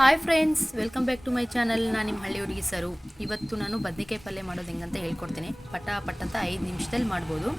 Hi friends welcome back to my channel ನಾನು ನಿಮ್ಮ ಹಳ್ಳಿ ಹುಡುಗಿ ಸರು. ಇವತ್ತು ನಾನು ಬದನೆಕಾಯಿ ಪಲ್ಯ ಮಾಡೋದು ಹೆಂಗಂತ ಹೇಳ್ಕೊಡ್ತೀನಿ. ಪಟ ಪಟ್ ಅಂತ ಐದು ನಿಮಿಷದಲ್ಲಿ ಮಾಡ್ಬೋದು.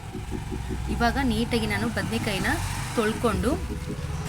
ಇವಾಗ ನೀಟಾಗಿ ನಾನು ಬದನೆಕಾಯಿನ ತೊಳ್ಕೊಂಡು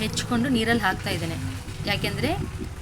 ಹೆಚ್ಕೊಂಡು ನೀರಲ್ಲಿ ಹಾಕ್ತಾ ಇದ್ದೇನೆ. ಯಾಕೆಂದರೆ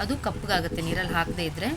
ಅದು ಕಪ್ಪಗಾಗುತ್ತೆ, ನೀರಲ್ಲಿ ಹಾಕದೇ ಇದ್ದರೆ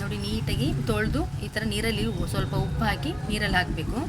ನೋಡಿ, ನೀಟಾಗಿ ತೊಳೆದು ಈ ಥರ ನೀರಲ್ಲಿ ಸ್ವಲ್ಪ ಉಪ್ಪು ಹಾಕಿ ನೀರಲ್ಲಿ ಹಾಕಬೇಕು.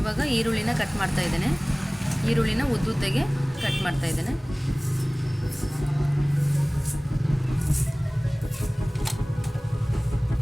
ಇವಾಗ ಈರುಳ್ಳಿನ ಕಟ್ ಮಾಡ್ತಾ ಇದ್ದೇನೆ. ಈರುಳ್ಳಿನ ಉದ್ದುದ್ದಗೆ ಕಟ್ ಮಾಡ್ತಾ ಇದ್ದೇನೆ.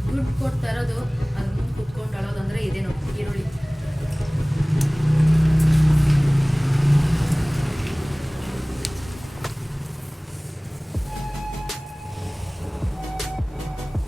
ದುಡ್ಡು ತರೋದು ಇರೋದು, ಅದನ್ನು ಕುತ್ಕೊಂಡು ಅಳೋದಂದ್ರೆ ಇದೆ ನೋಡಿ ಈರುಳ್ಳಿ?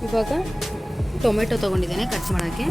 ಇವಾಗ ಟೊಮೆಟೊ ತೊಗೊಂಡಿದ್ದೇನೆ ಕಟ್ ಮಾಡೋಕ್ಕೆ.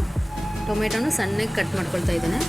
ಟೊಮೆಟೊನ ಸಣ್ಣಗೆ ಕಟ್ ಮಾಡ್ಕೊಳ್ತಾ ಇದ್ದೇನೆ.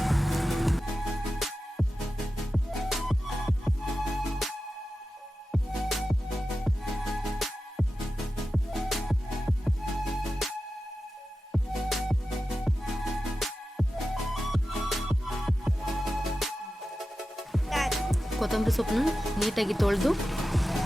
ಕೊತ್ತಂಬರಿ ಸೊಪ್ಪನ್ನ ನೀಟಾಗಿ ತೊಳೆದು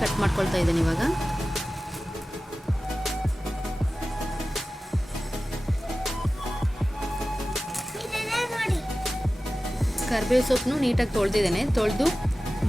ಕಟ್ ಮಾಡ್ಕೊಳ್ತಾ ಇದ್ದೇನೆ ಇವಾಗ. ಕರ್ಬೇವು ಸೊಪ್ಪನ್ನು ನೀಟಾಗಿ ತೊಳೆದಿದ್ದೇನೆ. ತೊಳೆದು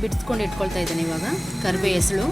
ಬಿಡಿಸ್ಕೊಂಡು ಇಟ್ಕೊಳ್ತಾ ಇದ್ದೇನೆ ಇವಾಗ. ಕರ್ಬೇ ಹೆಸಳು.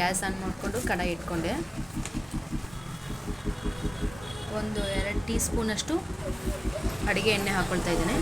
ಗ್ಯಾಸ್ ಆನ್ ಮಾಡಿಕೊಂಡು ಕಡಾಯಿ ಇಟ್ಕೊಂಡೆ. ಒಂದು ಎರಡು ಟೀ ಸ್ಪೂನಷ್ಟು ಅಡುಗೆ ಎಣ್ಣೆ ಹಾಕ್ಕೊಳ್ತಾ ಇದ್ದೇನೆ.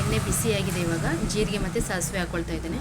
ಎಣ್ಣೆ ಬಿಸಿಯಾಗಿದೆ ಇವಾಗ. ಜೀರಿಗೆ ಮತ್ತು ಸಾಸಿವೆ ಹಾಕ್ಕೊಳ್ತಾ ಇದ್ದೇನೆ.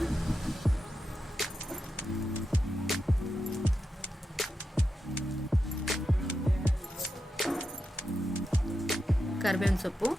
ಕರ್ಬೇವಿನ ಸೊಪ್ಪು.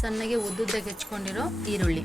ಸಣ್ಣಗೆ ಉದ್ದುದ್ದಕ್ಕೆ ಹೆಚ್ಕೊಂಡಿರೋ ಈರುಳ್ಳಿ.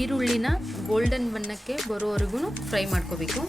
ಈರುಳ್ಳಿನ ಗೋಲ್ಡನ್ ಬಣ್ಣಕ್ಕೆ ಬರೋವರೆಗೂ ಫ್ರೈ ಮಾಡ್ಕೋಬೇಕು.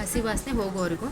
ಹಸಿ ವಾಸನೆ ಹೋಗೋವರೆಗೂ.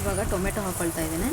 ಇವಾಗ ಟೊಮೆಟೊ ಹಾಕ್ಕೊಳ್ತಾ ಇದ್ದೇನೆ.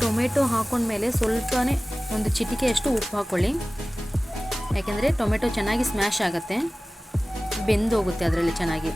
ಟೊಮೆಟೊ ಹಾಕೊಂಡ್ಮೇಲೆ ಸ್ವಲ್ಪನೇ ಒಂದು ಚಿಟಿಕೆಯಷ್ಟು ಉಪ್ಪು ಹಾಕ್ಕೊಳ್ಳಿ ಯಾಕೆಂದರೆ ಟೊಮೆಟೊ ಚೆನ್ನಾಗಿ ಸ್ಮ್ಯಾಶ್ ಆಗುತ್ತೆ. ಬೆಂದೋಗುತ್ತೆ ಅದರಲ್ಲಿ ಚೆನ್ನಾಗಿ.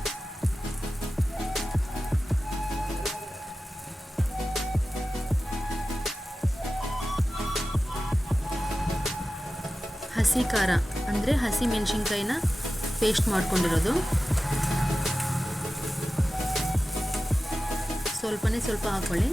ಹಸಿ ಖಾರ ಅಂದರೆ ಹಸಿ ಮೆಣಸಿನ್ಕಾಯಿನ ಪೇಸ್ಟ್ ಮಾಡ್ಕೊಂಡಿರೋದು. ಸ್ವಲ್ಪನೇ ಸ್ವಲ್ಪ ಹಾಕ್ಕೊಳ್ಳಿ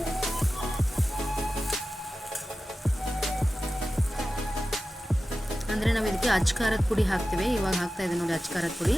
ಅಂದರೆ ನಾವು ಇದಕ್ಕೆ ಖಾರದ ಪುಡಿ ಹಾಕ್ತೇವೆ. ಇವಾಗ ಹಾಕ್ತಾ ಇದೆ ನೋಡಿ ಅಚ್ಚ ಖಾರದ ಪುಡಿ.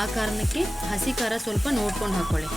ಆ ಕಾರಣಕ್ಕೆ ಹಸಿ ಖಾರ ಸ್ವಲ್ಪ ನೋಡ್ಕೊಂಡು ಹಾಕ್ಕೊಳ್ಳಿ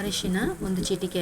ಅರಿಶಿನ ಒಂದು ಚಿಟಿಕೆ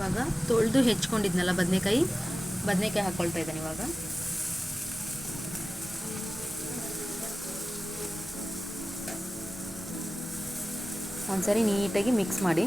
ಇವಾಗ ತೊಳೆದು ಹೆಚ್ಕೊಂಡಿದ್ನಲ್ಲ ಬದನೆಕಾಯಿ? ಬದನೆಕಾಯಿ ಹಾಕ್ಕೊಳ್ತಾ ಇದ್ದಾನೆ ಇವಾಗ. ಒಂದ್ಸರಿ ನೀಟಾಗಿ ಮಿಕ್ಸ್ ಮಾಡಿ.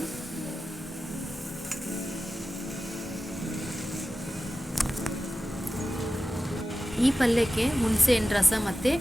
ಈ ಪಲ್ಯಕ್ಕೆ ಹುಣಸೆಹಣ್ಣು ರಸ ಮತ್ತು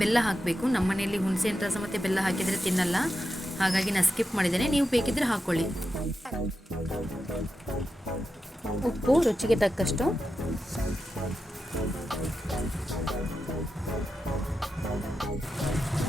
ಬೆಲ್ಲ ಹಾಕಬೇಕು. ನಮ್ಮ ಮನೆಯಲ್ಲಿ ಹುಣಸೆಹಣ್ಣು ರಸ ಮತ್ತು ಬೆಲ್ಲ ಹಾಕಿದರೆ ತಿನ್ನಲ್ಲ. ಹಾಗಾಗಿ ನಾನು ಸ್ಕಿಪ್ ಮಾಡಿದ್ದೇನೆ. ನೀವು ಬೇಕಿದ್ರೆ ಹಾಕ್ಕೊಳ್ಳಿ ಉಪ್ಪು, ರುಚಿಗೆ ತಕ್ಕಷ್ಟು.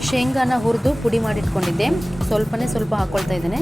ಶೇಂಗಾನ ಹುರಿದು ಪುಡಿ ಮಾಡಿಟ್ಕೊಂಡಿದ್ದೆ. ಸ್ವಲ್ಪನೇ ಸ್ವಲ್ಪ ಹಾಕ್ಕೊಳ್ತಾ ಇದ್ದೇನೆ.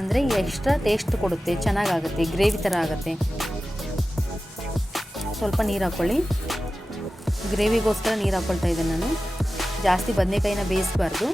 ಅಂದರೆ ಎಕ್ಸ್ಟ್ರಾ ಟೇಸ್ಟ್ ಕೊಡುತ್ತೆ. ಚೆನ್ನಾಗಾಗುತ್ತೆ ಗ್ರೇವಿ ಥರ ಆಗುತ್ತೆ. ಸ್ವಲ್ಪ ನೀರು ಹಾಕ್ಕೊಳ್ಳಿ ಗ್ರೇವಿಗೋಸ್ಕರ ನೀರು ಹಾಕ್ಕೊಳ್ತಾ ಇದ್ದೇನೆ ನಾನು. ಜಾಸ್ತಿ ಬದನೆಕಾಯಿನ ಬೇಯಿಸಬಾರ್ದು.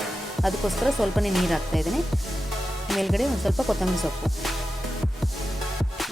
ಅದಕ್ಕೋಸ್ಕರ ಸ್ವಲ್ಪನೇ ನೀರು ಹಾಕ್ತಾ ಇದ್ದೀನಿ. ಮೇಲ್ಗಡೆ ಒಂದು ಸ್ವಲ್ಪ ಕೊತ್ತಂಬರಿ ಸೊಪ್ಪು.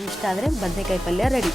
ಇಷ್ಟ ಆದರೆ ಬದನೆಕಾಯಿ ಪಲ್ಯ ರೆಡಿ.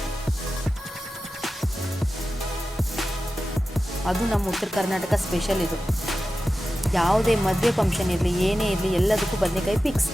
ಅದು ನಮ್ಮ ಉತ್ತರ ಕರ್ನಾಟಕ ಸ್ಪೆಷಲ್ ಇದು. ಯಾವುದೇ ಮದುವೆ ಫಂಕ್ಷನ್ ಇರಲಿ, ಏನೇ ಇರಲಿ, ಎಲ್ಲದಕ್ಕೂ ಬದನೆಕಾಯಿ ಫಿಕ್ಸ್